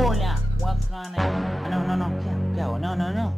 Hola, what's going on? Ah, no, no, no, ¿qué, qué hago? No, no, no.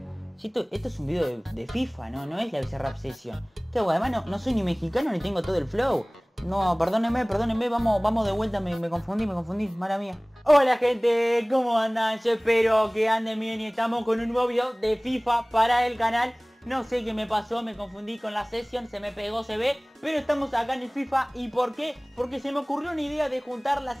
Si esto, es un video de, de FIFA, no, no es la Bizarrap Session. ¿Qué hago? Además no, no soy ni mexicano ni tengo todo el flow. No, perdónenme, perdónenme, vamos, vamos de vuelta, me, me confundí, me confundí, mala mía. Hola gente, ¿cómo andan? Yo espero que anden bien y estamos con un nuevo video de FIFA para el canal. No sé qué me pasó, me confundí con la sesión, se me pegó, se ve, pero estamos acá en el FIFA. ¿Y por qué? Porque se me ocurrió una idea de juntar las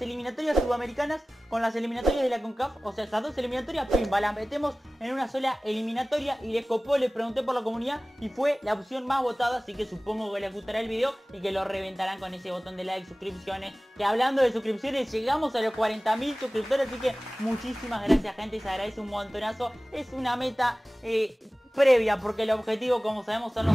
eliminatorias sudamericanas con las eliminatorias de la CONCAF. O sea, estas dos eliminatorias, pimba, las metemos en una sola eliminatoria y les copó, les pregunté por la comunidad y fue la opción más votada. Así que supongo que les gustará el video y que lo reventarán con ese botón de like, suscripciones. Que hablando de suscripciones, llegamos a los 40.000 suscriptores, así que muchísimas gracias gente, se agradece un montonazo. Es una meta... Eh, previa, porque el objetivo, como sabemos, son los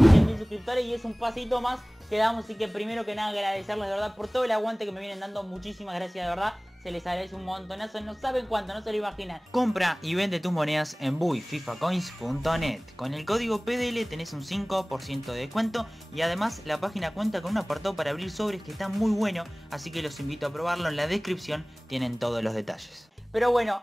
100.000 suscriptores y es un pasito más que damos. Así que primero que nada agradecerles de verdad por todo el aguante que me vienen dando. Muchísimas gracias de verdad. Se les agradece un montonazo, no saben cuánto, no se lo imaginan. Compra y vende tus monedas en buififacoins.net. Con el código PDL tenés un 5% de descuento y además la página cuenta con un apartado para abrir sobres que está muy bueno, así que los invito a probarlo. En la descripción tienen todos los detalles. Pero bueno,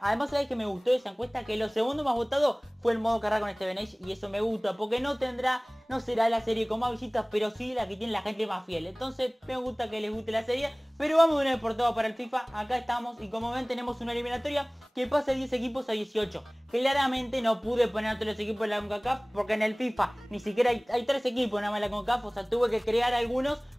además sabéis que me gustó esa encuesta que lo segundo más votado fue el modo carrera con este Age y eso me gusta porque no tendrá, no será la serie con más visitas, pero sí la que tiene la gente más fiel. Entonces me gusta que les guste la serie, pero vamos de una vez por todo para el FIFA, acá estamos y como ven tenemos una eliminatoria que pasa de 10 equipos a 18. Claramente no pude poner todos los equipos de la CONCACAF porque en el FIFA ni siquiera hay, hay 3 equipos nada más la CONCACAF, o sea tuve que crear algunos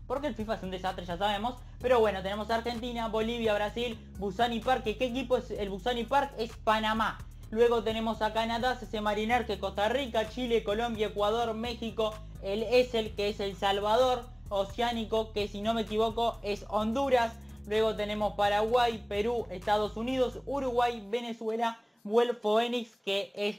porque el FIFA es un desastre, ya sabemos. Pero bueno, tenemos Argentina, Bolivia, Brasil, Busani Park. ¿Qué equipo es el Busani Park? Es Panamá. Luego tenemos a Canadá, CC Mariner, que Costa Rica, Chile, Colombia, Ecuador, México, el ESEL, que es El Salvador, Oceánico, que si no me equivoco es Honduras. Luego tenemos Paraguay, Perú, Estados Unidos, Uruguay, Venezuela, Well Phoenix, que es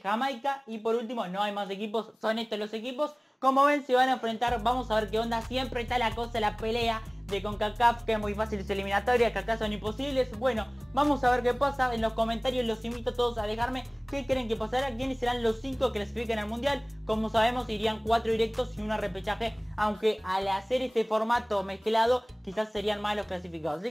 Jamaica. Y por último, no hay más equipos, son estos los equipos. Como ven, se van a enfrentar, vamos a ver qué onda. Siempre está la cosa, la pelea de CONCACAF, que es muy fácil, es eliminatoria, que acá son imposibles. Bueno, vamos a ver qué pasa. En los comentarios los invito a todos a dejarme qué creen que pasará, quiénes serán los 5 que clasifiquen al Mundial. Como sabemos, irían 4 directos y un repechaje, aunque al hacer este formato mezclado, quizás serían más los clasificados. Así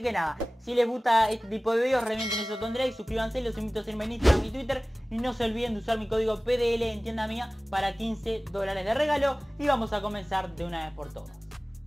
que nada, si les gusta este tipo de videos, revienten eso con y suscríbanse, los invito a seguirme en Instagram y Twitter. Y no se olviden de usar mi código PDL en tienda mía para 15 dólares de regalo. Y vamos a comenzar de una vez por todas.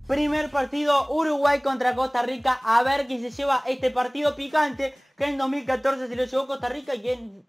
Primer partido Uruguay contra Costa Rica. A ver quién se lleva este partido picante. Que en 2014 se lo llevó Costa Rica y en...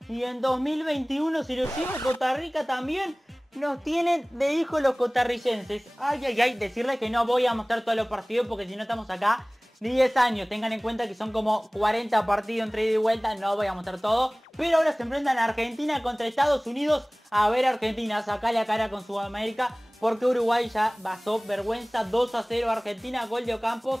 Y en 2021 se lo lleva Costa Rica también. Nos tienen de hijo los costarricenses. Ay, ay, ay. Decirles que no voy a mostrar todos los partidos porque si no estamos acá 10 años. Tengan en cuenta que son como 40 partidos entre ida y vuelta. No voy a mostrar todo. Pero ahora se enfrentan a Argentina contra Estados Unidos. A ver Argentina, saca la cara con Sudamérica porque Uruguay ya basó vergüenza 2 a 0 Argentina, gol de Ocampos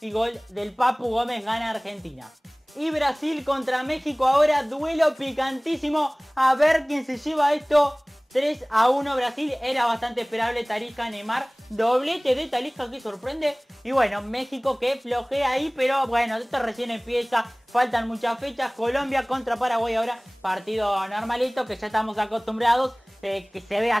y gol del Papu Gómez gana Argentina. Y Brasil contra México ahora, duelo picantísimo, a ver quién se lleva esto. 3 a 1 Brasil, era bastante esperable Tarija Neymar, doblete de Tarija que sorprende. Y bueno, México que flojea ahí, pero bueno, esto recién empieza, faltan muchas fechas. Colombia contra Paraguay ahora, partido normalito que ya estamos acostumbrados que se vea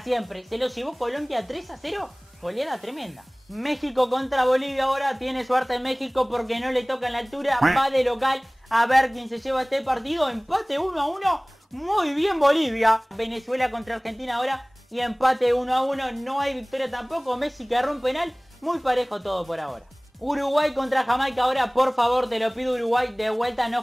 siempre. Se lo llevó Colombia 3 a 0. Goleada tremenda. México contra Bolivia ahora. Tiene suerte México porque no le toca en la altura. Va de local a ver quién se lleva este partido. Empate 1 a 1. Muy bien Bolivia. Venezuela contra Argentina ahora. Y empate 1 a 1. No hay victoria tampoco. Messi que un penal. Muy parejo todo por ahora. Uruguay contra Jamaica ahora. Por favor, te lo pido Uruguay. De vuelta no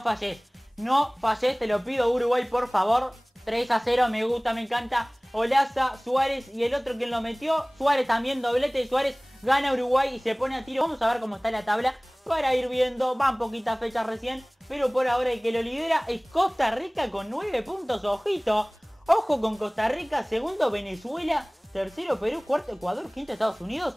falles. No falles, te lo pido Uruguay, por favor. 3 a 0, me gusta, me encanta. Olaza, Suárez y el otro quien lo metió. Suárez también, doblete de Suárez. Gana Uruguay y se pone a tiro. Vamos a ver cómo está la tabla para ir viendo. Van poquitas fechas recién. Pero por ahora el que lo lidera es Costa Rica con 9 puntos. Ojito. Ojo con Costa Rica. Segundo Venezuela. Tercero Perú. Cuarto Ecuador. Quinto Estados Unidos.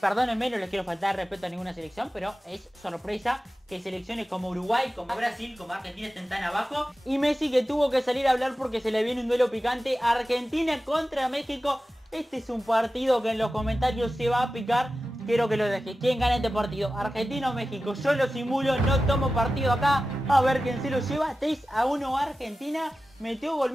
Perdónenme, no les quiero faltar respeto a ninguna selección, pero es sorpresa que selecciones como Uruguay, como Brasil, como Argentina estén tan abajo. Y Messi que tuvo que salir a hablar porque se le viene un duelo picante. Argentina contra México. Este es un partido que en los comentarios se va a picar. Quiero que lo deje. ¿Quién gana este partido? ¿Argentina o México? Yo lo simulo, no tomo partido acá. A ver quién se lo lleva. 3 a 1 Argentina. Metió gol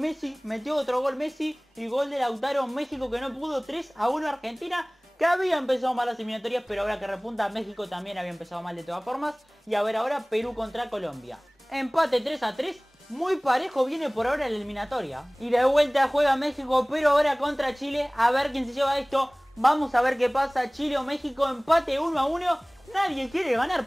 Messi, metió otro gol Messi y gol de Lautaro México que no pudo. 3 a 1 Argentina. que había empezado mal las eliminatorias, pero ahora que repunta México también había empezado mal de todas formas. Y a ver ahora Perú contra Colombia. Empate 3 a 3. Muy parejo viene por ahora la eliminatoria. Y de vuelta juega México, pero ahora contra Chile. A ver quién se lleva esto. Vamos a ver qué pasa. Chile o México, empate 1 a 1. Nadie quiere ganar,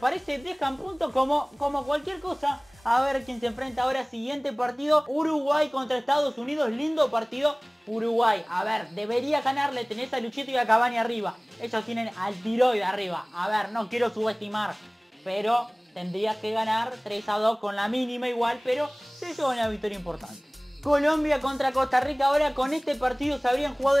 parece dejan puntos como, como cualquier cosa. A ver quién se enfrenta ahora. Siguiente partido. Uruguay contra Estados Unidos. Lindo partido. Uruguay. A ver, debería ganarle. Tenés a Luchito y a Cavani arriba. Ellos tienen al tiroide arriba. A ver, no quiero subestimar. Pero tendría que ganar 3 a 2 con la mínima igual. Pero se lleva una victoria importante. Colombia contra Costa Rica. Ahora con este partido se habrían jugado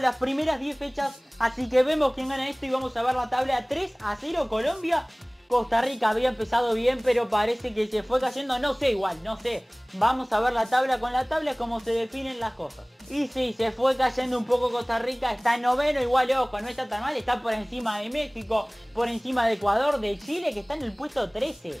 las primeras 10 fechas. Así que vemos quién gana esto y vamos a ver la tabla 3 a 0 Colombia. Costa Rica había empezado bien, pero parece que se fue cayendo. No sé igual, no sé. Vamos a ver la tabla con la tabla cómo se definen las cosas. Y sí, se fue cayendo un poco Costa Rica. Está en noveno, igual, ojo, no está tan mal. Está por encima de México, por encima de Ecuador, de Chile, que está en el puesto 13.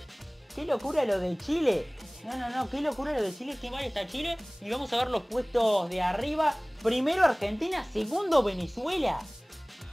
Qué locura lo de Chile. No, no, no, qué locura lo de Chile, qué mal está Chile. Y vamos a ver los puestos de arriba. Primero Argentina, segundo Venezuela.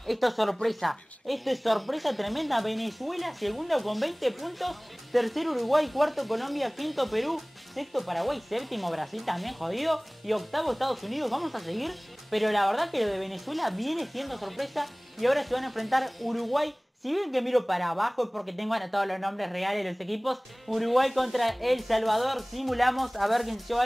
Esto es sorpresa. Esto es sorpresa tremenda. Venezuela, segundo con 20 puntos. Tercero Uruguay, cuarto Colombia, quinto Perú, sexto Paraguay, séptimo Brasil también jodido. Y octavo Estados Unidos. Vamos a seguir. Pero la verdad que lo de Venezuela viene siendo sorpresa. Y ahora se van a enfrentar Uruguay, si bien que miro para abajo es porque tengo anotados los nombres reales de los equipos. Uruguay contra El Salvador. Simulamos a ver quién se lleva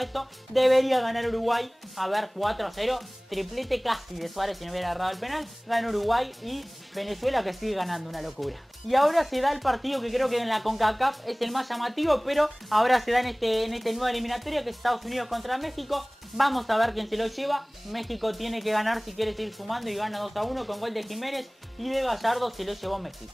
esto. Debería ganar Uruguay. A ver, 4 a 0. Triplete casi de Suárez si no hubiera agarrado el penal. Gana Uruguay y Venezuela que sigue ganando una locura. Y ahora se da el partido que creo que en la CONCACAF es el más llamativo, pero ahora se da en este, en este nueva eliminatoria que es Estados Unidos contra México. Vamos a ver quién se lo lleva. México tiene que ganar si quiere seguir sumando y gana 2 a 1 con gol de Jiménez y de Gallardo se lo llevó México.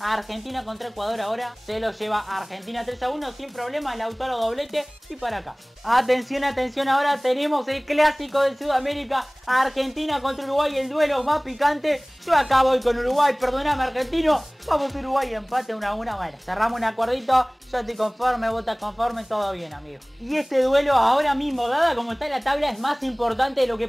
Argentina contra Ecuador ahora se lo lleva Argentina 3 a 1 sin problema, el autor doblete y para acá. Atención, atención, ahora tenemos el clásico de Sudamérica, Argentina contra Uruguay, el duelo más picante. Yo acá voy con Uruguay, perdoname argentino, vamos Uruguay, empate 1 a 1, bueno, cerramos un acuerdito, yo estoy conforme, estás conforme, todo bien amigo. Y este duelo ahora mismo, dada como está en la tabla, es más importante de lo que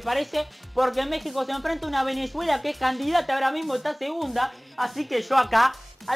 parece, porque México se enfrenta a una Venezuela que es candidata ahora mismo, está segunda, así que yo acá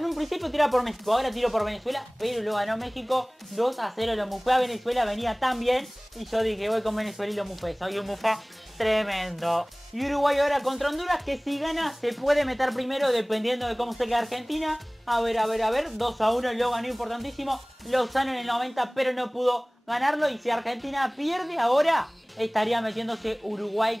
un principio tira por México, ahora tiro por Venezuela, pero lo ganó México 2 a 0, lo mufé a Venezuela, venía tan bien y yo dije voy con Venezuela y lo mufé, soy un mufá tremendo. Y Uruguay ahora contra Honduras, que si gana se puede meter primero dependiendo de cómo se queda Argentina. A ver, a ver, a ver, 2 a 1 lo ganó importantísimo, Lozano en el 90 pero no pudo ganarlo y si Argentina pierde ahora estaría metiéndose Uruguay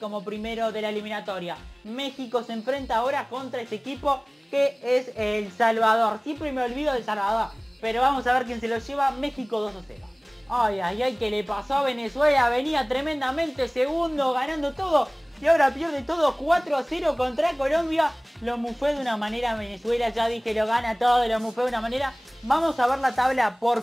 como primero de la eliminatoria. México se enfrenta ahora contra este equipo que es El Salvador. Siempre me olvido de Salvador. Pero vamos a ver quién se lo lleva. México 2 a 0. Ay, ay, ay, que le pasó a Venezuela. Venía tremendamente segundo, ganando todo. Y ahora pierde todo 4 a 0 contra Colombia. Lo mufé de una manera Venezuela. Ya dije, lo gana todo, lo mufé de una manera. Vamos a ver la tabla. ¿Por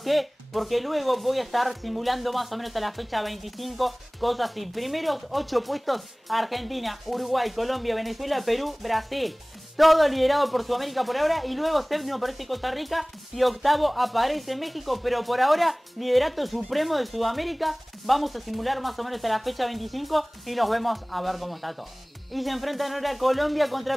qué? Porque luego voy a estar simulando más o menos a la fecha 25 cosas así. Primeros 8 puestos Argentina, Uruguay, Colombia, Venezuela, Perú, Brasil. Todo liderado por Sudamérica por ahora y luego séptimo aparece Costa Rica y octavo aparece México, pero por ahora liderato supremo de Sudamérica. Vamos a simular más o menos a la fecha 25 y nos vemos a ver cómo está todo y se enfrentan ahora Colombia contra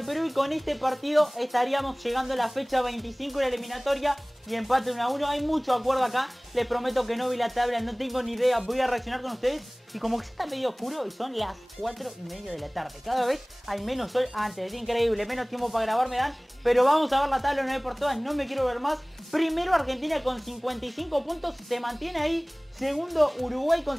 Perú y con este partido estaríamos llegando a la fecha 25 de la eliminatoria y empate 1 a 1. Hay mucho acuerdo acá, les prometo que no vi la tabla, no tengo ni idea, voy a reaccionar con ustedes y como que se está medio oscuro y son las 4 y media de la tarde. Cada vez hay menos sol antes, es increíble, menos tiempo para grabar me dan, pero vamos a ver la tabla una vez por todas, no me quiero ver más. Primero Argentina con 55 puntos, se mantiene ahí. Segundo Uruguay con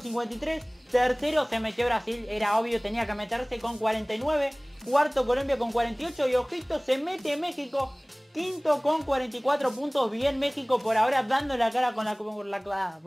53. Tercero se metió Brasil, era obvio, tenía que meterse con 49. Cuarto Colombia con 48 y ojito se mete México. Quinto con 44 puntos. Bien México por ahora dando la cara con la... Con la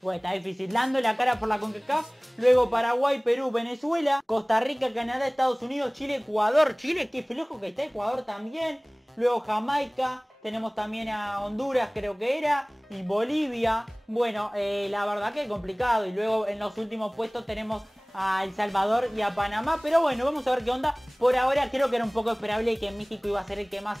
bueno, está difícil. Dando la cara por la CONCACAF. Luego Paraguay, Perú, Venezuela. Costa Rica, Canadá, Estados Unidos, Chile, Ecuador. Chile, qué flojo que está Ecuador también. Luego Jamaica, tenemos también a Honduras, creo que era, y Bolivia. Bueno, eh, la verdad que complicado. Y luego en los últimos puestos tenemos a El Salvador y a Panamá. Pero bueno, vamos a ver qué onda. Por ahora creo que era un poco esperable que México iba a ser el que más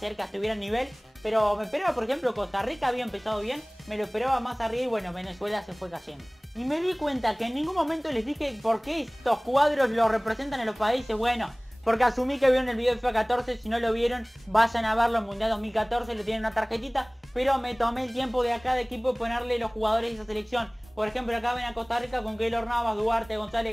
cerca estuviera a nivel. Pero me esperaba, por ejemplo, Costa Rica había empezado bien. Me lo esperaba más arriba y bueno, Venezuela se fue cayendo. Y me di cuenta que en ningún momento les dije por qué estos cuadros los representan en los países. Bueno, porque asumí que vieron el video de FIFA 14, si no lo vieron, vayan a verlo en Mundial 2014, le tienen una tarjetita, pero me tomé el tiempo de acá de equipo ponerle los jugadores de esa selección. Por ejemplo, acá ven a Costa Rica con Keylor Navas, Duarte, González,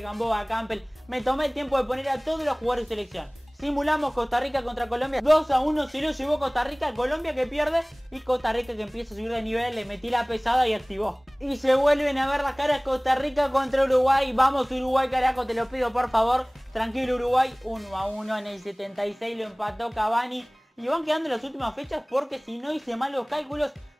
Gamboa, Campbell. Me tomé el tiempo de poner a todos los jugadores de selección. Simulamos Costa Rica contra Colombia. 2 a 1 se lo llevó Costa Rica. Colombia que pierde. Y Costa Rica que empieza a subir de nivel. Le metí la pesada y activó. Y se vuelven a ver las caras Costa Rica contra Uruguay. Vamos Uruguay, carajo. Te lo pido por favor. Tranquilo Uruguay. 1 a 1 en el 76. Lo empató Cavani. Y van quedando las últimas fechas porque si no hice mal los cálculos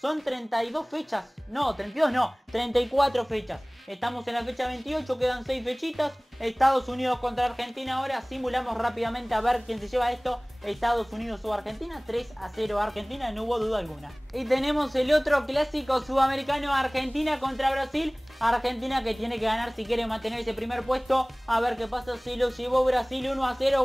son 32 fechas. No, 32 no, 34 fechas. Estamos en la fecha 28, quedan 6 fechitas. Estados Unidos contra Argentina ahora. Simulamos rápidamente a ver quién se lleva esto. Estados Unidos o Argentina. 3 a 0 Argentina, no hubo duda alguna. Y tenemos el otro clásico sudamericano, Argentina contra Brasil. Argentina que tiene que ganar si quiere mantener ese primer puesto. A ver qué pasa si lo llevó Brasil 1 a 0.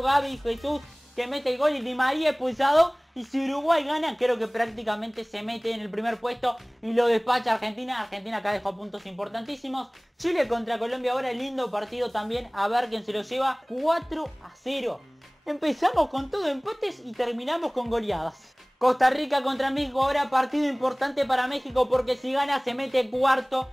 Gaby, Jesús que mete el gol y Di María expulsado. Y si Uruguay gana, creo que prácticamente se mete en el primer puesto y lo despacha Argentina. Argentina acá dejó puntos importantísimos. Chile contra Colombia ahora, lindo partido también. A ver quién se lo lleva. 4 a 0. Empezamos con todo empates y terminamos con goleadas. Costa Rica contra México ahora partido importante para México porque si gana se mete cuarto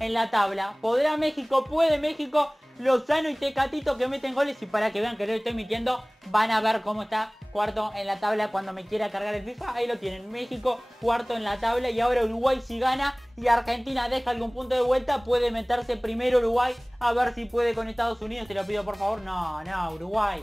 en la tabla. ¿Podrá México? ¿Puede México? Lozano y Tecatito que meten goles y para que vean que lo estoy mintiendo van a ver cómo está cuarto en la tabla cuando me quiera cargar el FIFA. Ahí lo tienen, México cuarto en la tabla y ahora Uruguay si gana y Argentina deja algún punto de vuelta puede meterse primero Uruguay a ver si puede con Estados Unidos. Te lo pido por favor. No, no, Uruguay.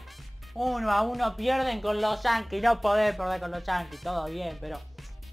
Uno a uno pierden con los Yankees. No poder perder con los Yankees. Todo bien, pero...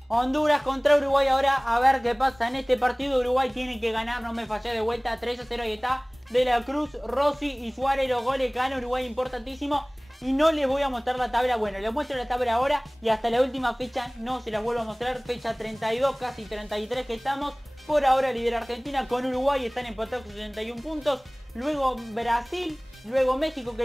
Honduras contra Uruguay ahora. A ver qué pasa en este partido. Uruguay tiene que ganar. No me fallé de vuelta. 3 a 0 y está de la Cruz, Rossi y Suárez los goles gana Uruguay importantísimo. Y no les voy a mostrar la tabla, bueno, les muestro la tabla ahora y hasta la última fecha no se las vuelvo a mostrar. Fecha 32, casi 33 que estamos. Por ahora lidera Argentina con Uruguay, están empatados con 61 puntos. Luego Brasil, luego México que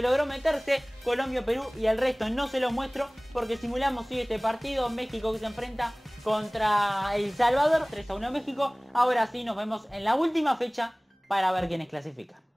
logró meterse, Colombia, Perú y el resto no se los muestro porque simulamos hoy este partido. México que se enfrenta contra El Salvador, 3 a 1 México. Ahora sí nos vemos en la última fecha para ver quiénes clasifican.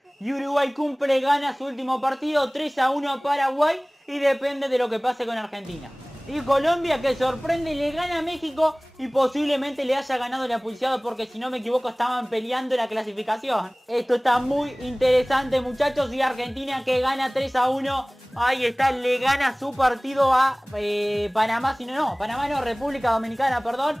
Y Uruguay cumple, gana su último partido 3 a 1 a Paraguay y depende de lo que pase con Argentina. Y Colombia que sorprende le gana a México y posiblemente le haya ganado la pulseado porque si no me equivoco estaban peleando la clasificación. Esto está muy interesante muchachos y Argentina que gana 3 a 1. Ahí está, le gana su partido a eh, Panamá, si no, no, Panamá no, República Dominicana, perdón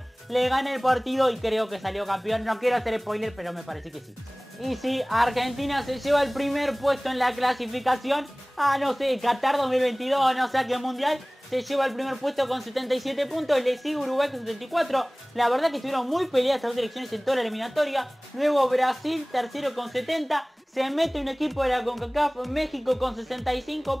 le gana el partido y creo que salió campeón. No quiero hacer spoiler, pero me parece que sí. Y si Argentina se lleva el primer puesto en la clasificación. Ah, no sé, Qatar 2022, no sé qué mundial. Se lleva el primer puesto con 77 puntos. Le sigue Uruguay con 74. La verdad que estuvieron muy peleadas estas dos elecciones en toda la eliminatoria. Luego Brasil, tercero con 70. Se mete un equipo de la CONCACAF, México con 65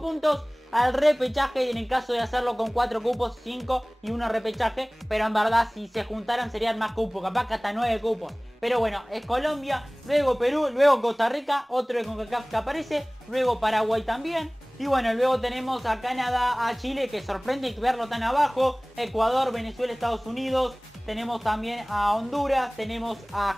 puntos al repechaje en el caso de hacerlo con 4 cupos, 5 y 1 repechaje. Pero en verdad si se juntaran serían más cupos, capaz que hasta 9 cupos. Pero bueno, es Colombia, luego Perú, luego Costa Rica, otro de CONCACAF que aparece, luego Paraguay también. Y bueno, luego tenemos a Canadá, a Chile, que sorprende verlo tan abajo. Ecuador, Venezuela, Estados Unidos. Tenemos también a Honduras, tenemos a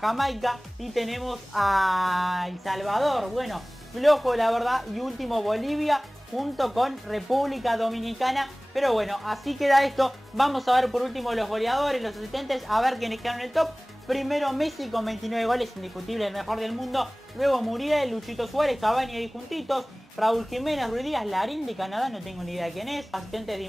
Jamaica y tenemos a El Salvador. Bueno, flojo la verdad. Y último Bolivia junto con República Dominicana. Pero bueno, así queda esto. Vamos a ver por último los goleadores, los asistentes, a ver quiénes quedaron en el top. Primero Messi con 29 goles, indiscutible, el mejor del mundo. Luego Muriel, Luchito Suárez, Cavani ahí juntitos. Raúl Jiménez, Ruiz Díaz, Larín de Canadá, no tengo ni idea de quién es. Asistentes Di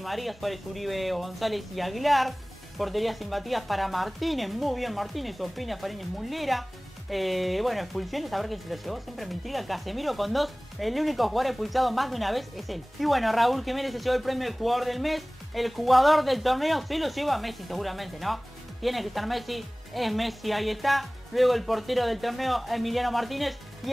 María, Suárez, Uribe, González y Aguilar. Porterías simpatías para Martínez, muy bien Martínez, Opina, Fariñez, Mulera. Eh, bueno, expulsiones, a ver quién se lo llevó. Siempre me intriga. Casemiro con dos. El único jugador expulsado más de una vez es él. Y bueno, Raúl Jiménez se llevó el premio del jugador del mes. El jugador del torneo se lo lleva Messi seguramente, ¿no? Tiene que estar Messi. Es Messi, ahí está. Luego el portero del torneo, Emiliano Martínez. Y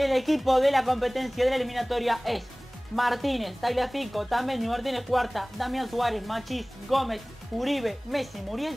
el equipo de la competencia de la eliminatoria es Martínez, Tagliafico, también Martínez Cuarta, Damián Suárez, Machís, Gómez, Uribe, Messi, Muriel,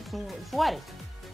Suárez.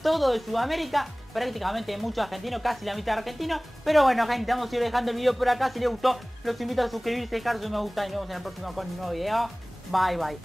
Todo de Sudamérica prácticamente muchos argentinos, casi la mitad argentino. Pero bueno, gente, vamos a ir dejando el video por acá. Si les gustó, los invito a suscribirse, dejar su me gusta y nos vemos en el próximo con un nuevo video. Bye, bye.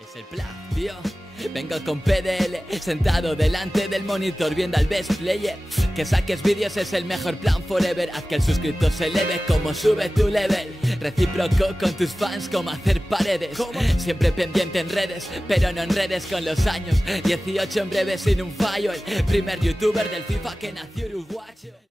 Es el plan. Vengo con PDL, sentado delante del monitor viendo al best player. Que saques vídeos es el mejor plan forever. Haz que el suscriptor se eleve como sube tu level. Recíproco con tus fans como hacer paredes. Siempre pendiente en redes, pero no en redes con los años. 18 en breve sin un fallo. El primer youtuber del FIFA que nació uruguayo.